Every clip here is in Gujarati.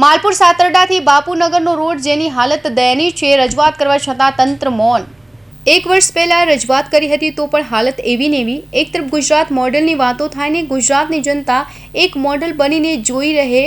માલપુર સાતરડાથી બાપુનગરનો રોડ જેની હાલત દયનીય છે, રજૂઆત કરવા છતાં તંત્ર મૌન. એક વર્ષ પહેલાં રજૂઆત કરી હતી તો પણ હાલત એવી ને એવી. એક તરફ ગુજરાત મોડલની વાતો થાય ને ગુજરાતની જનતા એક મોડલ બનીને જોઈ રહે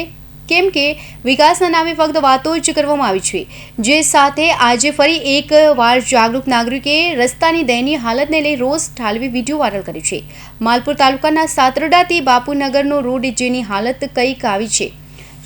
કેમ કે વિકાસના નામે ફક્ત વાતો જ કરવામાં આવી છે. જે સાથે આજે ફરી એક વાર જાગૃત નાગરિકે રસ્તાની દયનીય હાલતને લઈ રોષ ઠાલવી વીડિયો વાયરલ કર્યો છે. માલપુર તાલુકાના સાતરડાથી બાપુનગરનો રોડ જેની હાલત કંઈક આવી છે.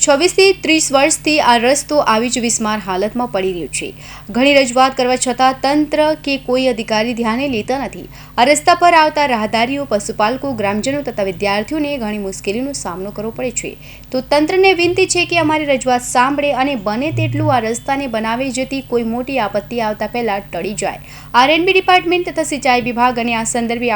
છવ્વીસથી ત્રીસ વર્ષથી આ રસ્તો આવી જ વિસ્માર હાલતમાં પડી રહ્યો છે. ઘણી રજૂઆત કરવા છતાં તંત્ર કે કોઈ અધિકારી ધ્યાને લેતા નથી. આ રસ્તા પર આવતા રાહદારીઓ, પશુપાલકો, ગ્રામજનો તથા વિદ્યાર્થીઓને ઘણી મુશ્કેલીનો સામનો કરવો પડે છે. તો તંત્રને વિનંતી છે કે અમારી રજૂઆત સાંભળે અને બને તેટલું આ રસ્તાને બનાવી જતી કોઈ મોટી આપત્તિ આવતા પહેલાં ટળી જાય. આરએનબી ડિપાર્ટમેન્ટ તથા સિંચાઈ વિભાગ અને આ સંદર્ભે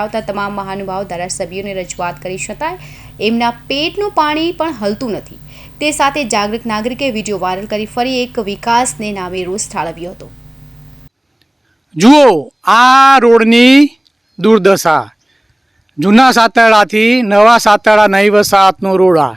આવતા તમામ મહાનુભાવ ધારાસભ્યોને રજૂઆત કરી છતાંય એમના પેટનું પાણી પણ હલતું નથી. તે સાથે જાગૃત નાગરિકે વીડિયો વાયરલ કરી ફરી એક વિકાસને નામે રોષ ઠાળવ્યો હતો. જુઓ, આ રોડની દુર્દશા. જૂના સાતરડાથી નવા સાતરડા નહીં વસાહતનો રોડ આ.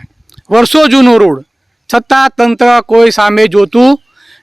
વર્ષો જૂનો રોડ. છતાં તંત્ર કોઈ સામે જોતું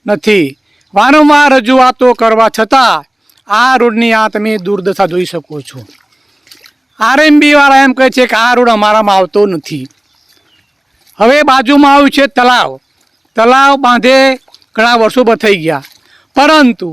નથી. વારંવાર રજૂઆતો કરવા છતાં આ રોડની આ તમે દુર્દશા જોઈ શકો છો. આરએમબી વાળા એમ કહે છે કે આ રોડ અમારામાં આવતો નથી. હવે બાજુમાં આવ્યું છે તલાવ તલાવ બાંધે ઘણા વર્ષો પર થઈ ગયા. પરંતુ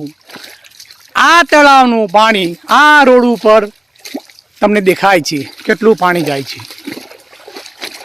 આ તળાવનું પાણી, આ રોડ ઉપર તમને દેખાય છે કેટલું પાણી જાય છે.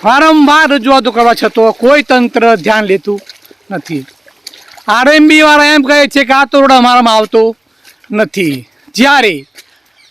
વારંવાર રજૂઆતો કરવા છતાં કોઈ તંત્ર ધ્યાન લેતું નથી. આરએમબી વાળા એમ કહે છે કે આ તો રોડ અમારામાં આવતો નથી. જ્યારે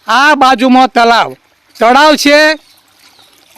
આ બાજુમાં તળાવ તળાવ છે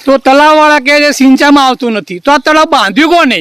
તો તળાવવાળા કહે છે, સિંચામાં આવતું નથી. તો આ તળાવ બાંધ્યું કોને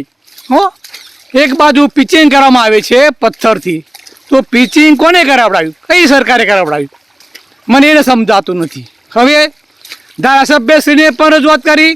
હો? એક બાજુ પિચિંગ કરવામાં આવે છે પથ્થરથી. તો પિચિંગ કોને કરાવડાવ્યું? કઈ સરકારે કરાવડાવ્યું? મને એને સમજાતું નથી. હવે ધારાસભ્યશ્રીને પણ રજૂઆત કરી,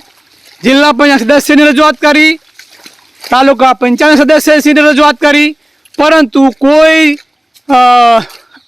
જિલ્લા પંચાયત સદસ્યની રજૂઆત કરી, તાલુકા પંચાયત સદસ્યશ્રીને રજૂઆત કરી, પરંતુ કોઈ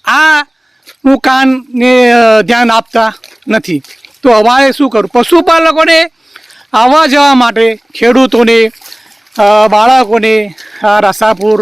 આ નું કાનને ધ્યાન આપતા નથી. તો અમારે શું કરવું પશુપાલકોને આવવા જવા માટે ખેડૂતોને બાળકોને રસાપુર,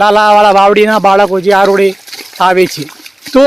લાલાવાળા વાવડીના બાળકો જે આ રોડે આવે છે. તો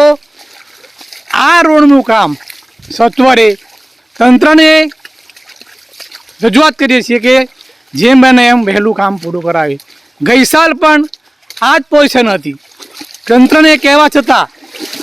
આ રોડનું કામ સત્વરે તંત્રને રજૂઆત કરીએ છીએ કે જેમ બને એમ વહેલું કામ પૂરું કરાવે. ગઈ સાલ પણ આ જ પોઝિશન હતી. તંત્રને કહેવા છતાં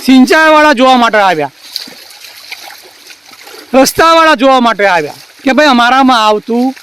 સિંચાઈવાળા જોવા માટે આવ્યા. રસ્તાવાળા જોવા માટે આવ્યા કે ભાઈ અમારામાં આવતું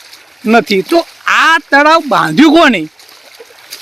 નથી. તો આ તળાવ બાંધ્યું કોને?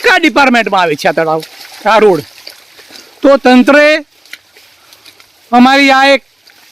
કયા ડિપાર્ટમેન્ટમાં આવે છે આ તળાવ? આ રોડ. તો તંત્રે અમારી આ એક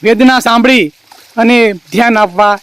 વેદના સાંભળી અને ધ્યાન આપવા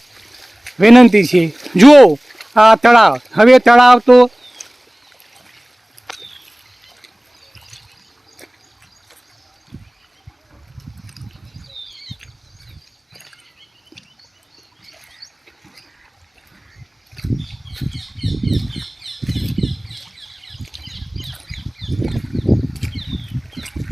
વિનંતી છે. જુઓ આ તળાવ. હવે તળાવ તો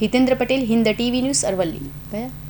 હિતેન્દ્ર પટેલ હિન્દ ટીવી ન્યૂઝ અરવલ્લી ગયા